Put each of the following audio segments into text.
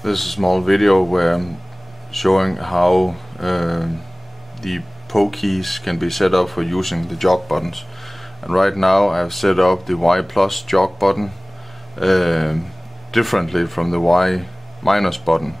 This is a small video where I'm showing how uh, the PoKeys can be set up for using the jog buttons. And right now I've set up the Y plus jog button uh, differently from the Y minus button.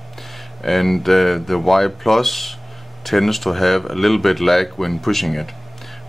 And uh, the Y plus tends to have a little bit lag when pushing it,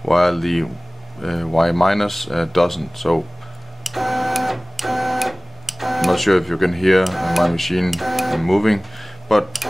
while the uh, Y minus uh, doesn't. So I'm not sure if you can hear my machine moving, but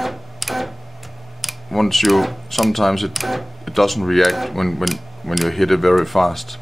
once you sometimes it it doesn't react when when when you hit it very fast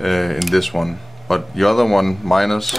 uh, in this one, but the other one minus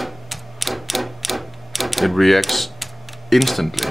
it reacts instantly.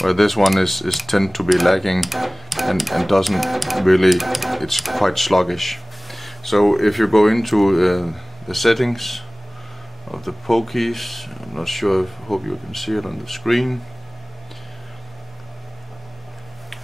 Where this one is, is tend to be lagging and, and doesn't really, it's quite sluggish. So if you go into uh, the settings of the PoKeys, I'm not sure, if, hope you can see it on the screen.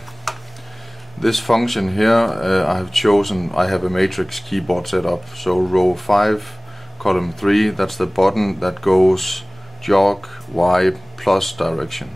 this function here uh, I have chosen, I have a matrix keyboard set up, so row 5, column 3, that's the button that goes jog Y plus direction.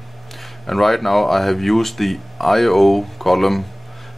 And right now I have used the IO column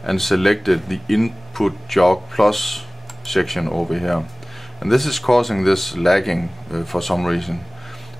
and selected the input jog plus section over here and this is causing this lagging uh, for some reason.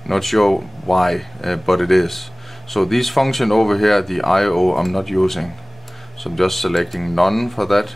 Not sure why uh, but it is. So these function over here the IO I'm not using. So I'm just selecting none for that.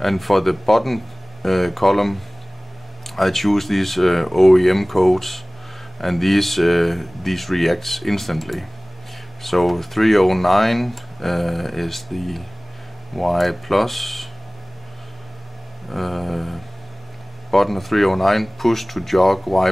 And for the button uh, column I choose these uh, OEM codes and these uh, these reacts instantly. So 309 uh, is the Y plus uh, button 309 push to jog Y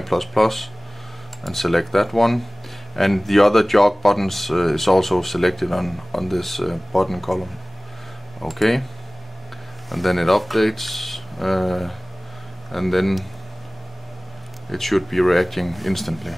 and select that one. And the other jog buttons uh, is also selected on on this uh, button column. Okay? And then it updates uh, and then it should be reacting instantly.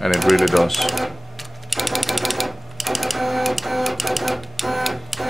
And it really does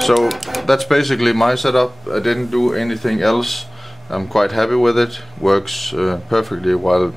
so that's basically my setup. I didn't do anything else. I'm quite happy with it. Works uh, perfectly while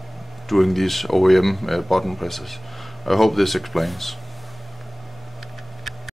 doing these OEM uh, button presses. I hope this explains